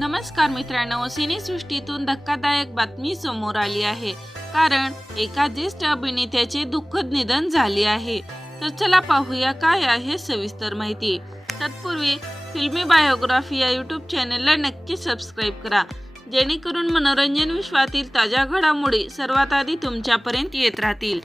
नमस्कार मित्रांनो सिनेसृष्टीतून धक्कादायक बातमी समोर आली आहे. कारण एका ज्येष्ठ अभिनेत्याचे दुःखद निधन झाले आहे. तर चला पाहूया काय आहे सविस्तर माहिती. तत्पूर्वी फिल्मी बायोग्राफी या यूट्यूब चॅनलला नक्की सबस्क्राईब करा. जेणेकरून मनोरंजन विश्वातील ताज्या घडामोडी सर्वात आधी तुमच्यापर्यंत येत राहतील.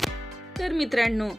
तर मित्रांनो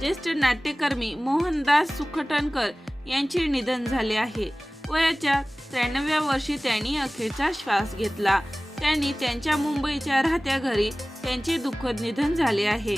ज्येष्ठ नाट्यकर्मी मोहनदास सुखटणकर यांचे निधन झाले आहे. वयाच्या त्र्याण्णव्या वर्षी त्यांनी अखेरचा श्वास घेतला. त्यांनी त्यांच्या मुंबईच्या राहत्या घरी त्यांचे दुःखद निधन झाले आहे.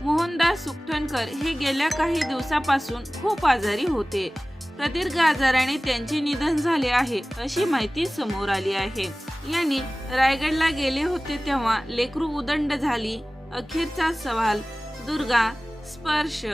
मोहनदास सुकठणकर हे गेल्या काही दिवसापासून खूप आजारी होते. प्रदीर्घ आजाराने त्यांचे निधन झाले आहे अशी माहिती समोर आली आहे. यांनी रायगडला गेले होते तेव्हा लेकरू उदंड झाली. अखेरचा सवाल दुर्गा स्पर्श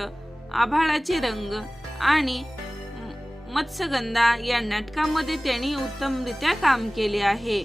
आभाळाचे रंग आणि मत्स्यगंधा या नाटकामध्ये त्यांनी उत्तमरित्या काम केले आहे.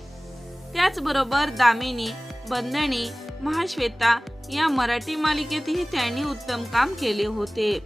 त्याचबरोबर दामिनी बंधनी महाश्वेता या मराठी मालिकेतही त्यांनी उत्तम काम केले होते.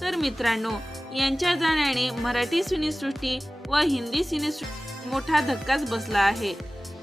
तर मित्रांनो यांच्या जाण्याने मराठी सिनेसृष्टी व हिंदी सिनेसृष्टी मोठा धक्काच बसला आहे.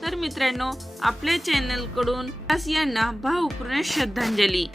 तर मित्रांनो आपल्या चॅनलकडून यांना भावपूर्ण श्रद्धांजली.